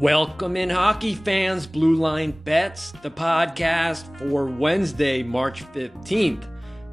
Welcome in, hockey fans. Blue Line Bets, the podcast for Wednesday, March 15th.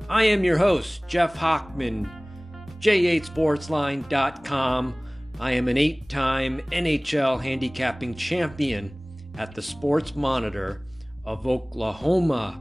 I am your host, Jeff Hochman, J8Sportsline.com. I am an eight time NHL handicapping champion at the Sports Monitor of Oklahoma.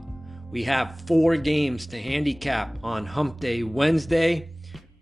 We have four games to handicap on Hump Day Wednesday.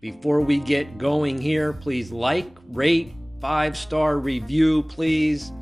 Before we get going here, please like, rate, five star review, please.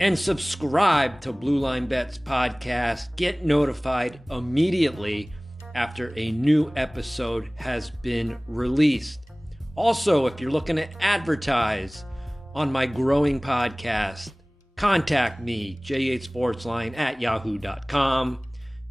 And subscribe to Blue Line Bets podcast. Get notified immediately after a new episode has been released. Also, if you're looking to advertise on my growing podcast, contact me, j8sportsline at yahoo.com.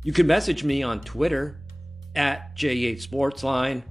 You can message me on Twitter at j8sportsline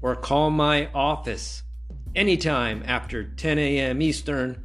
or call my office anytime after 10 a.m. Eastern,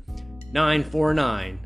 949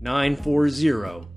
940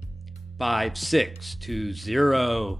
5620.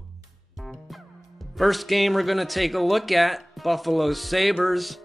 First game we're going to take a look at Buffalo Sabres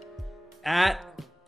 at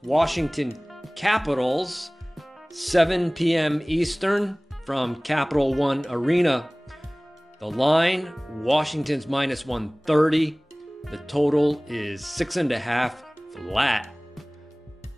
Washington Capitals, 7 p.m. Eastern from Capital One Arena. The line Washington's minus 130. The total is six and a half flat.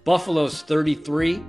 Buffalo's 33,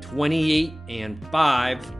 28, and 5.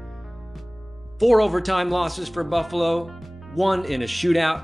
Four overtime losses for Buffalo, one in a shootout.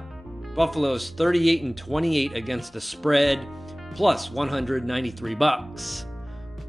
Buffalo's 38 and 28 against the spread, plus 193 bucks.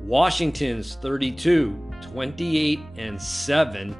Washington's 32, 28 and 7,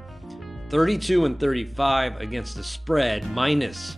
32 and 35 against the spread, minus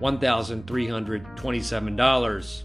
$1,327.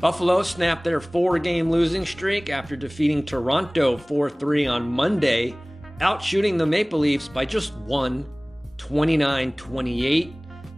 Buffalo snapped their four game losing streak after defeating Toronto 4 3 on Monday, outshooting the Maple Leafs by just one, 29 28.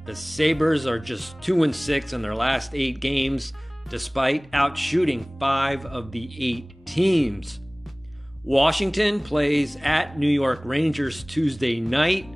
The Sabres are just 2 and 6 in their last eight games, despite outshooting five of the eight teams. Washington plays at New York Rangers Tuesday night.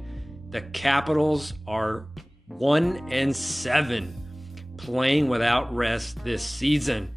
The Capitals are 1 and 7 playing without rest this season.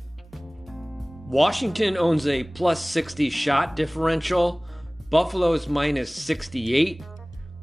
Washington owns a plus 60 shot differential, Buffalo's minus 68,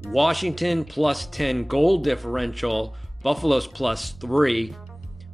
Washington plus 10 goal differential, Buffalo's plus 3.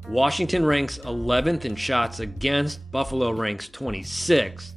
Washington ranks 11th in shots against, Buffalo ranks 26th.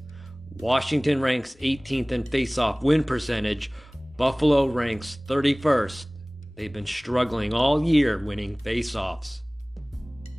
Washington ranks 18th in face-off win percentage, Buffalo ranks 31st. They've been struggling all year winning face-offs.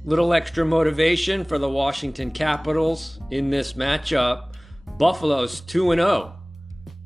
Little extra motivation for the Washington Capitals in this matchup. Buffalo's 2 0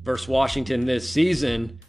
versus Washington this season.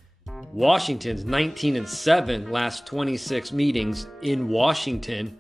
Washington's 19 and 7 last 26 meetings in Washington.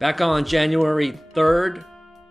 Back on January 3rd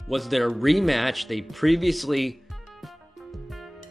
was their rematch. They previously,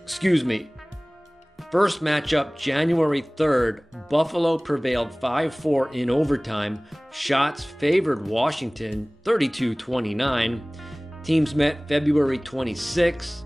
excuse me, First matchup, January 3rd, Buffalo prevailed 5 4 in overtime. Shots favored Washington 32 29. Teams met February 26.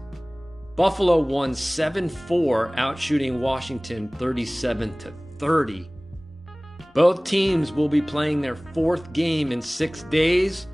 Buffalo won 7 4, outshooting Washington 37 30. Both teams will be playing their fourth game in six days.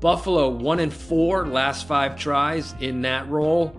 Buffalo 1 and 4 last five tries in that role.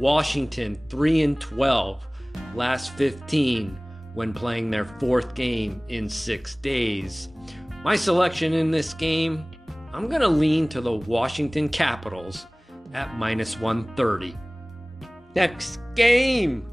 Washington 3 and 12 last 15 when playing their fourth game in six days. My selection in this game, I'm going to lean to the Washington Capitals at minus 130. Next game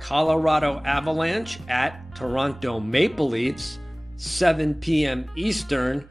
Colorado Avalanche at Toronto Maple Leafs, 7 p.m. Eastern.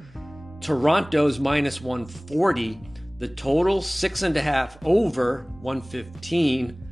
Toronto's minus 140. The total, six and a half over 115.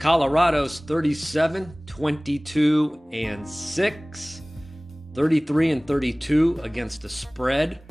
Colorado's 37, 22, and 6. 33 and 32 against the spread,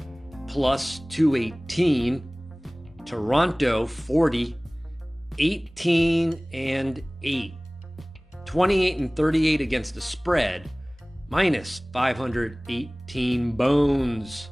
plus 218. Toronto 40, 18 and 8. 28 and 38 against the spread, minus 518 bones.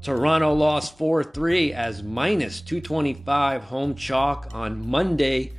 Toronto lost 4 3 as minus 225 home chalk on Monday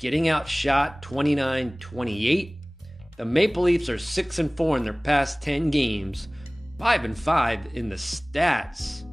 getting outshot 29 28. The Maple Leafs are 6 and 4 in their past 10 games, 5 and 5 in the stats.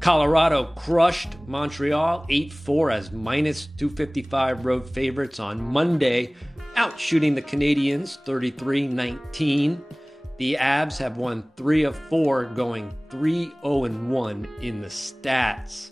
Colorado crushed Montreal 8 4 as minus 255 road favorites on Monday, outshooting the Canadiens 33 19. The Avs have won 3 of 4, going 3 0 1 in the stats.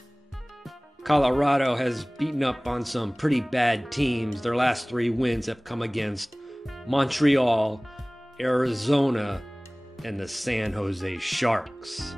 Colorado has beaten up on some pretty bad teams. Their last three wins have come against Montreal, Arizona, and the San Jose Sharks.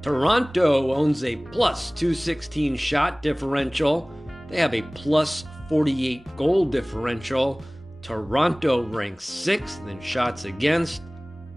Toronto owns a plus 216 shot differential. They have a plus 48 goal differential. Toronto ranks sixth in shots against,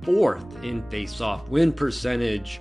fourth in face-off win percentage.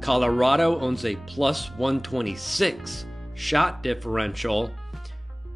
Colorado owns a plus 126 shot differential,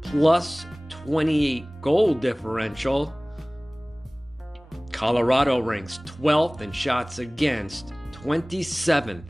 plus 28 goal differential. Colorado ranks 12th in shots against, 27th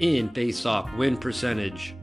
in face-off win percentage.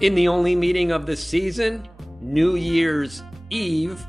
In the only meeting of the season, New Year's Eve,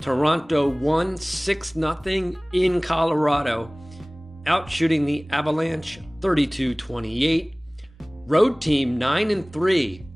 Toronto won 6 0 in Colorado, outshooting the Avalanche 32 28. Road team 9 and 3,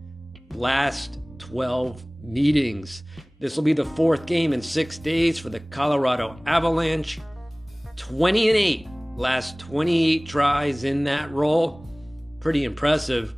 last 12 meetings. This will be the fourth game in six days for the Colorado Avalanche. 20 and 8, last 28 tries in that role. Pretty impressive.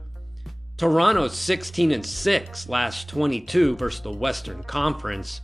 Toronto 16 and 6, last 22 versus the Western Conference.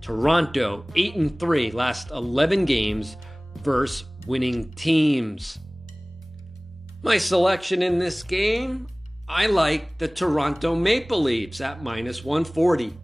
Toronto 8 and 3 last 11 games versus winning teams. My selection in this game, I like the Toronto Maple Leafs at minus 140.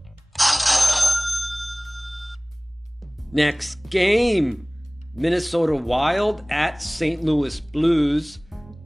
Next game, Minnesota Wild at St. Louis Blues,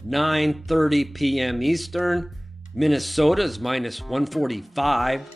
9:30 p.m. Eastern. Minnesota is minus 145.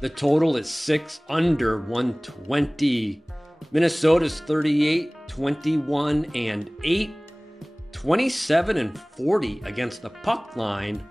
The total is six under 120. Minnesota's 38, 21, and 8, 27 and 40 against the puck line,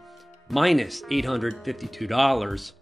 minus $852.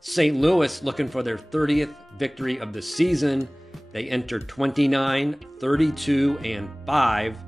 St. Louis looking for their 30th victory of the season. They enter 29, 32, and 5,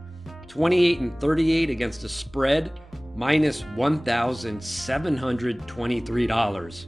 28 and 38 against the spread, minus $1,723.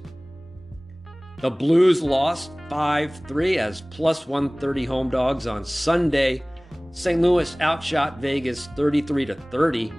The Blues lost 5 3 as plus 130 home dogs on Sunday. St. Louis outshot Vegas 33 to 30.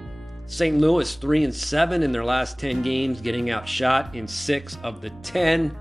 St. Louis 3 and 7 in their last 10 games, getting outshot in 6 of the 10.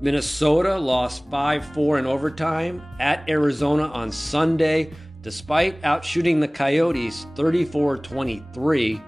Minnesota lost 5 4 in overtime at Arizona on Sunday, despite outshooting the Coyotes 34 23.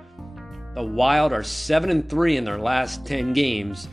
The Wild are 7 and 3 in their last 10 games,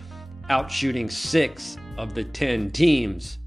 outshooting 6 of the 10 teams.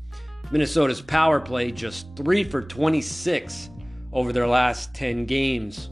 Minnesota's power play just 3 for 26 over their last 10 games.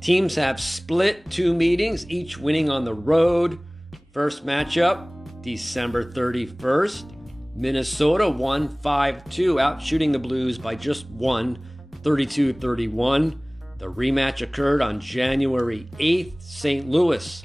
Teams have split two meetings, each winning on the road. First matchup, December 31st. Minnesota won 5 2, out shooting the Blues by just one, 32 31. The rematch occurred on January 8th. St. Louis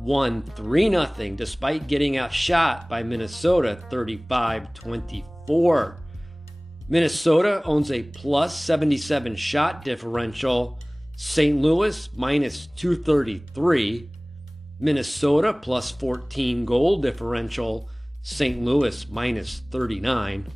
won 3 0 despite getting outshot by Minnesota 35 24. Minnesota owns a plus 77 shot differential. St. Louis minus 233. Minnesota plus 14 goal differential. St. Louis minus 39.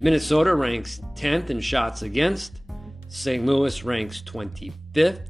Minnesota ranks 10th in shots against. St. Louis ranks 25th.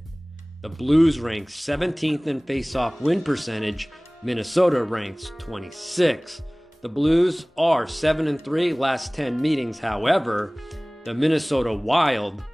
The Blues rank 17th in face-off win percentage. Minnesota ranks 26. The Blues are 7 and 3 last 10 meetings. However, the Minnesota Wild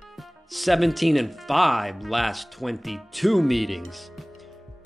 17 and 5 last 22 meetings.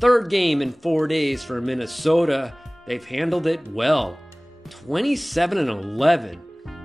Third game in 4 days for Minnesota. They've handled it well. 27 and 11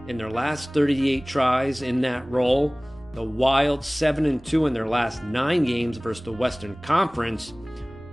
in their last 38 tries in that role. The Wild 7 and 2 in their last 9 games versus the Western Conference,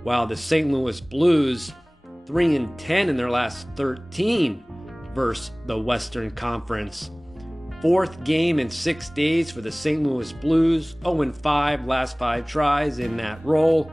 while the St. Louis Blues 3 and 10 in their last 13 versus the Western Conference. Fourth game in 6 days for the St. Louis Blues, 0 and 5 last 5 tries in that role.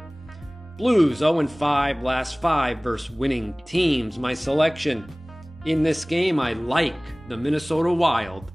Blues 0 and 5 last 5 versus winning teams. My selection in this game I like the Minnesota Wild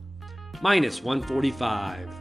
minus 145.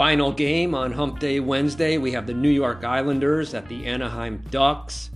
Final game on Hump Day Wednesday, we have the New York Islanders at the Anaheim Ducks.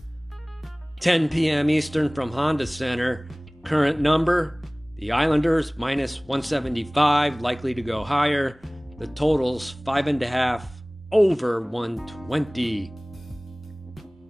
10 p.m. Eastern from Honda Center. Current number the Islanders minus 175, likely to go higher. The totals five and a half over 120.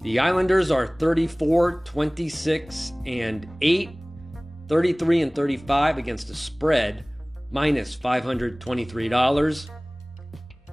The Islanders are 34, 26, and 8, 33 and 35 against the spread, minus $523.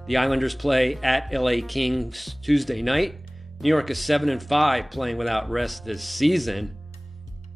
The Islanders play at LA Kings Tuesday night. New York is 7 and 5 playing without rest this season.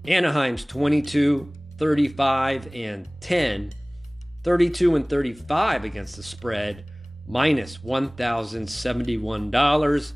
Anaheim's 22, 35 and 10, 32 and 35 against the spread, minus $1,071.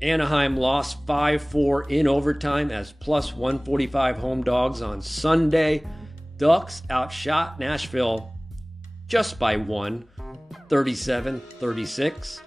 Anaheim lost 5 4 in overtime as plus 145 home dogs on Sunday. Ducks outshot Nashville just by one, 37 36.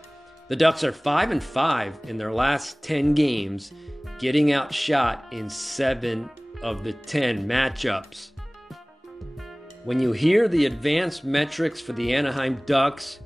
The Ducks are 5 and 5 in their last 10 games, getting outshot in 7 of the 10 matchups. When you hear the advanced metrics for the Anaheim Ducks,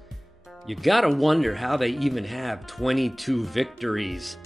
you gotta wonder how they even have 22 victories.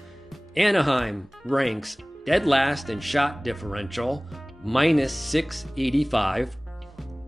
Anaheim ranks dead last in shot differential, minus 685.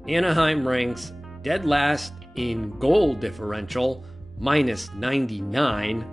Anaheim ranks dead last in goal differential, minus 99.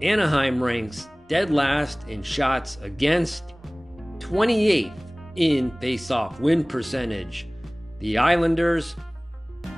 Anaheim ranks dead last in shots against, 28th in face-off win percentage. The Islanders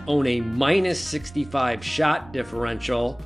own a minus 65 shot differential,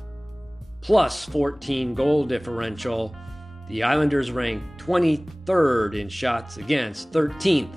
plus 14 goal differential. The Islanders rank 23rd in shots against, 13th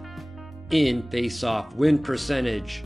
in face-off win percentage.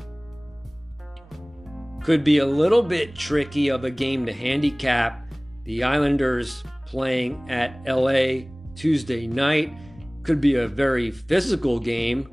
Could be a little bit tricky of a game to handicap. The Islanders playing at LA Tuesday night could be a very physical game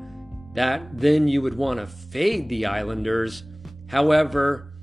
that then you would want to fade the Islanders. However,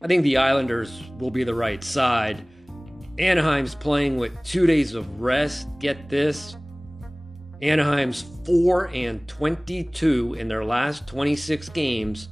I think the Islanders will be the right side. Anaheim's playing with two days of rest. Get this. Anaheim's 4 and 22 in their last 26 games,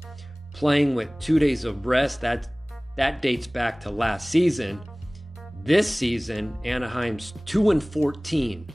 playing with two days of rest. That, that dates back to last season. This season, Anaheim's 2 and 14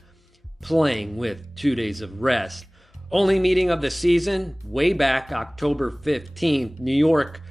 playing with two days of rest. Only meeting of the season, way back October 15th, New York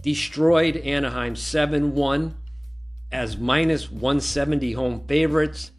destroyed Anaheim 7 1 as minus 170 home favorites.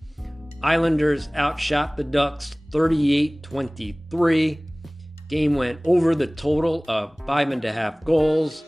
Islanders outshot the Ducks 38 23. Game went over the total of five and a half goals.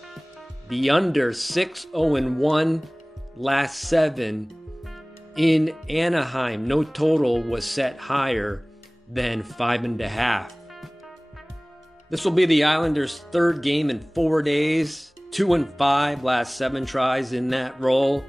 The under 6 0 1 last seven in Anaheim, no total was set higher than five and a half. This will be the Islanders' third game in four days, two and five last seven tries in that role.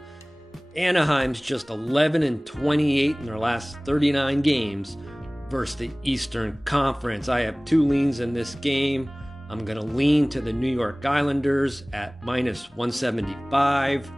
Anaheim's just 11 and 28 in their last 39 games versus the Eastern Conference. I have two leans in this game. I'm going to lean to the New York Islanders at minus 175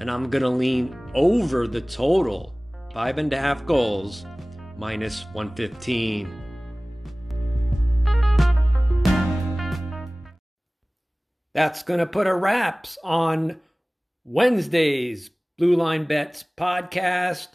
and I'm going to lean over the total five and a half goals minus 115. That's going to put a wraps on Wednesday's Blue Line Bets podcast.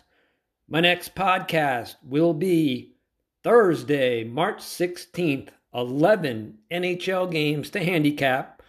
My next podcast will be Thursday, March 16th, 11 NHL games to handicap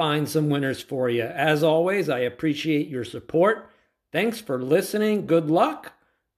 find some winners for you. As always, I appreciate your support. Thanks for listening. Good luck.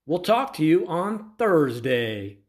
We'll talk to you on Thursday.